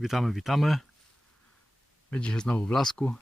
Witamy, witamy. My dzisiaj znowu w lasku.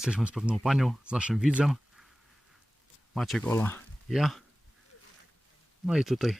Jesteśmy z pewną panią, z naszym widzem. Maciek, Ola, ja. No i tutaj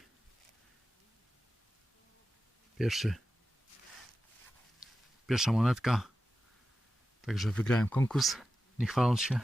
pierwszy, pierwsza monetka. Także wygrałem konkurs, nie chwaląc się.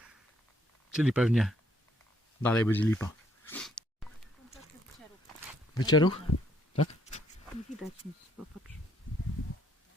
Czyli pewnie dalej będzie lipa. Wycieruch? Tak? Nie widać nic, popatrz.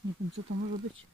Nie wiem co to może być.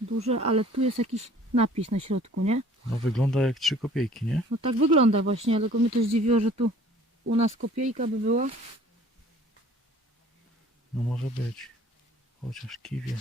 Duże, ale tu jest jakiś napis na środku, nie? No wygląda jak trzy kopiejki, nie? No tak wygląda właśnie, ale go mnie też zdziwiło, że tu u nas kopiejka by była. No może być. Chociaż kiwie.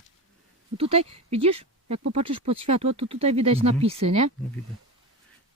No tutaj, widzisz, jak popatrzysz pod światło, to tutaj widać Mhm. napisy, nie? No widzę.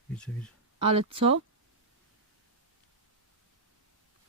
Widzę, widzę. Ale co?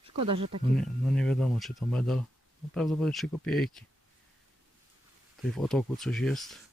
Szkoda, że takie... No nie, no nie wiadomo czy to medal. No prawdopodobnie trzy kopiejki. Tutaj w otoku coś jest.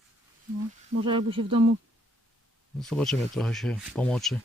No, może jakby się w domu... No zobaczymy, trochę się pomoczy.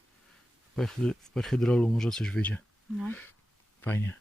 W, perhyd- w perhydrolu może coś wyjdzie. No. Fajnie.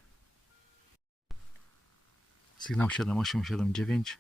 Sygnał 7879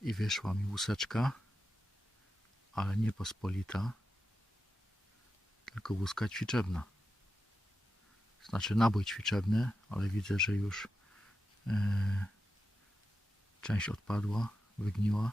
i wyszła mi łuseczka, ale nie pospolita, tylko łuska ćwiczebna. Znaczy nabój ćwiczebny, ale widzę, że już e, część odpadła, wygniła.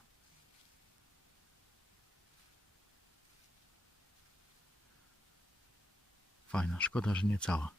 Fajna, szkoda, że nie cała.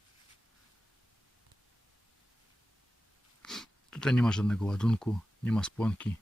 Tutaj nie ma żadnego ładunku, nie ma spłonki.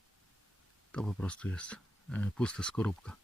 To po prostu jest e, pusta skorupka.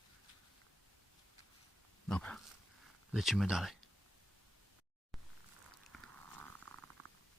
Dobra, lecimy dalej.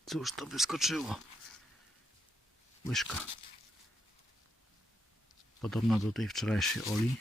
Cóż to wyskoczyło? Łyżka. Podobna do tej wczorajszej Oli.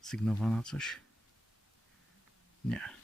Sygnowana coś? Nie.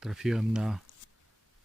Trafiłem na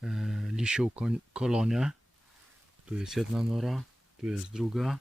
e, lisią kolonię. Tu jest jedna nora, tu jest druga,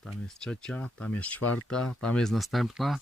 tam jest trzecia, tam jest czwarta, tam jest następna.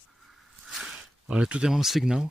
Ale tutaj mam sygnał.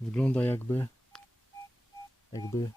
Wygląda jakby jakby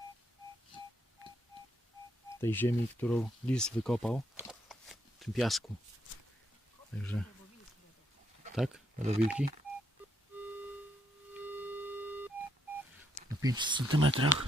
tej ziemi, którą lis wykopał w tym piasku. Także tak, do wilki. 5 centymetrach.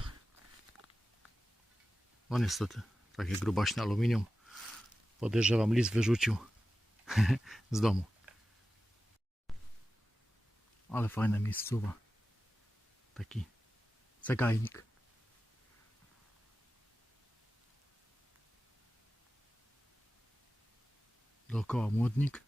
No niestety, takie grubaśne aluminium. Podejrzewam, lis wyrzucił z domu. Ale fajna miejscowa. Taki zagajnik. Dookoła młodnik.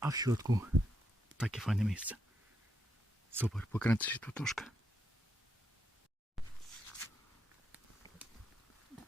A w środku takie fajne miejsce. Super, pokręcę się tu troszkę.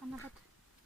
A nawet,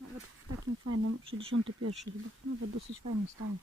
nawet w takim fajnym, 61 chyba, nawet dosyć fajnym stanie.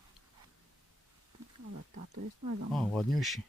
Ale ta to jest mega. O, ładniusi.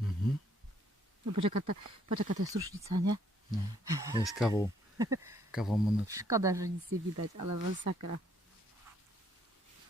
Mhm. No poczekaj, ta, poczekaj, to jest różnica, nie? No, to jest kawał, kawał monet. Szkoda, że nic nie widać, ale masakra.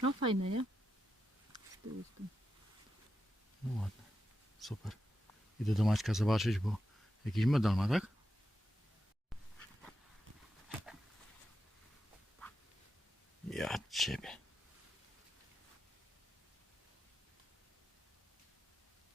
No fajne, nie? Z tyłu, z tym. No ładne. Super. Idę do Maćka zobaczyć, bo jakiś medal ma, tak? Ja ciebie.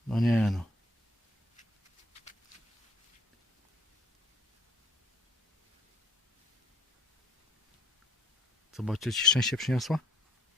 No nie no. Zobaczcie, ci szczęście przyniosła?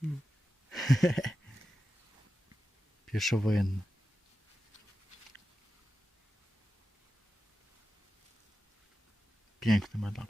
Pierwszowojenny. Piękny medal.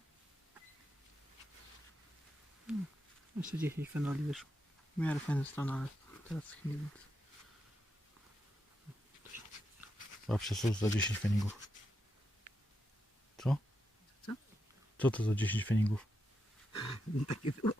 Jeszcze 10 fenoli wyszło. W miarę fajna strona, ale teraz nie wiem. Zawsze są za 10 feningów. Co? Co? Co to za 10 feningów? Takie było.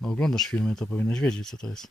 No oglądasz filmy, to powinnaś wiedzieć co to jest.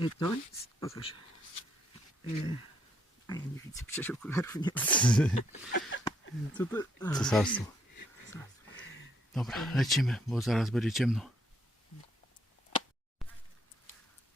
E, To jest, pokaż. E, a ja nie widzę, przecież okularów nie ma. Co to? Cesarstwo. Dobra, lecimy, bo zaraz będzie ciemno.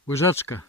Łyżeczka.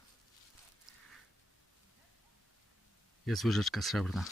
Jest łyżeczka srebrna.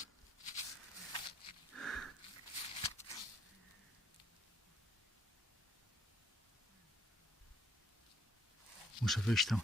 Muszę wyjść tam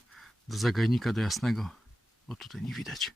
do zagajnika, do jasnego, bo tutaj nie widać.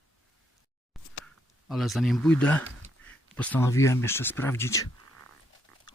Ale zanim pójdę, postanowiłem jeszcze sprawdzić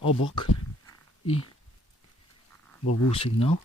obok i bo był sygnał.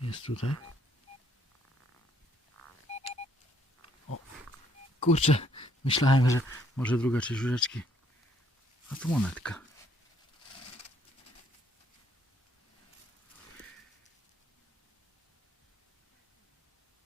Jest tutaj. O kurczę myślałem, że może druga część łyżeczki. A tu monetka.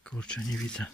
Kurczę nie widzę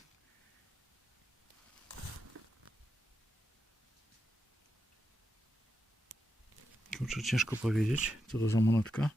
Kurczę, ciężko powiedzieć, co to za monetka.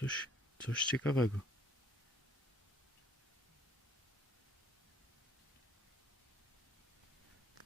Coś, coś ciekawego.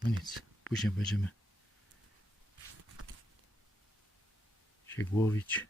No nic, później będziemy się głowić.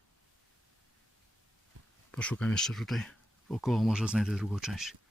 Poszukam jeszcze tutaj. Około może znajdę drugą część.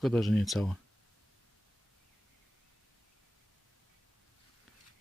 Szkoda, że nie cała.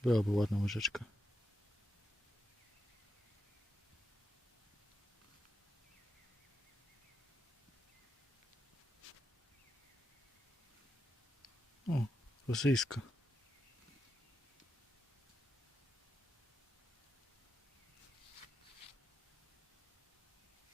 Byłaby ładna łyżeczka. O, rosyjska.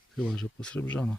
Chyba, że posrebrzana.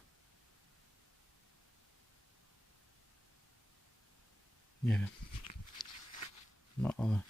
Nie wiem. No ale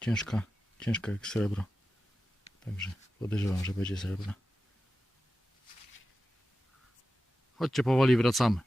ciężka, ciężka jak srebro. Także podejrzewam, że będzie srebra. Chodźcie powoli wracamy.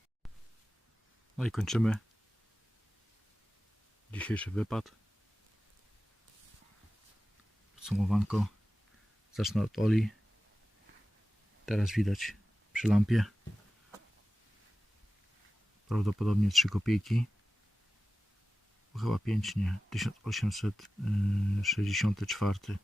No i kończymy dzisiejszy wypad. Podsumowanko. Zacznę od Oli. Teraz widać przy lampie prawdopodobnie 3 kopiejki. Chyba 5 nie. 1864.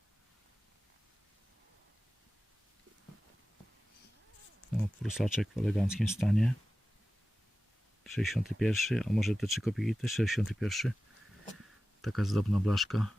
No, prusaczek w eleganckim stanie. 61, a może te 3 kopiejki też 61. Taka zdobna blaszka.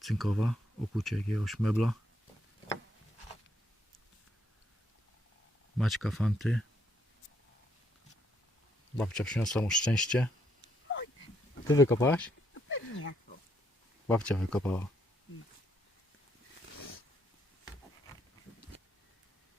Cynkowa. Okucie jakiegoś mebla. Maćka Fanty. Babcia przyniosła mu szczęście. Ty wykopałaś? Pewnie. Babcia wykopała.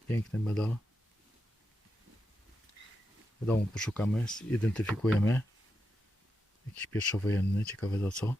Piękny medal. W domu poszukamy, zidentyfikujemy. Jakiś pierwszowojenny, ciekawe do co.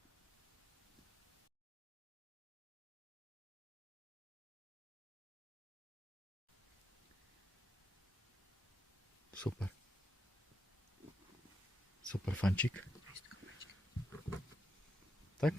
Super. Super fancik. Tak?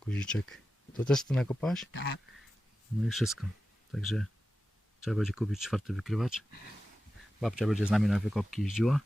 Guziczek. To też ty nakopałaś? Tak. No i wszystko. Także trzeba będzie kupić czwarty wykrywacz. Babcia będzie z nami na wykopki jeździła.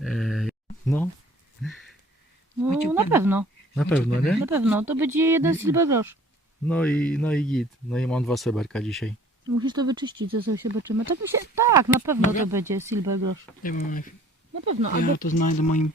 Eee, no, No na pewno, na pewno, nie? na pewno. To będzie jeden silver grosz. No i, no i git. No i mam dwa sreberka dzisiaj. Musisz to wyczyścić, co sobie się baczymy. Tak mi się, tak, na pewno Mogę? to będzie silver grosz. Ja, mam, Na pewno, ja albo to znajdę moim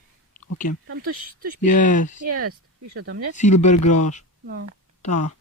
okiem. tam coś, coś pisze. Jest. Jest, pisze tam, nie? Silver grosz. No, Ta.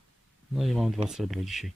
No i mam dwa srebra dzisiaj.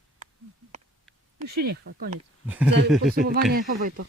już się nie chwal, koniec. Za podsumowanie chowaj to.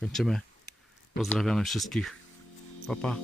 Kończymy. Pozdrawiamy wszystkich. Papa.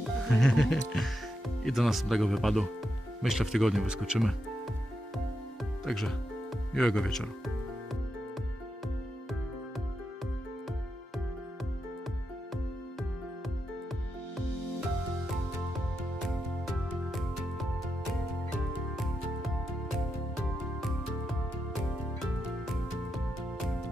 I do następnego wypadu. Myślę w tygodniu wyskoczymy. Także miłego wieczoru.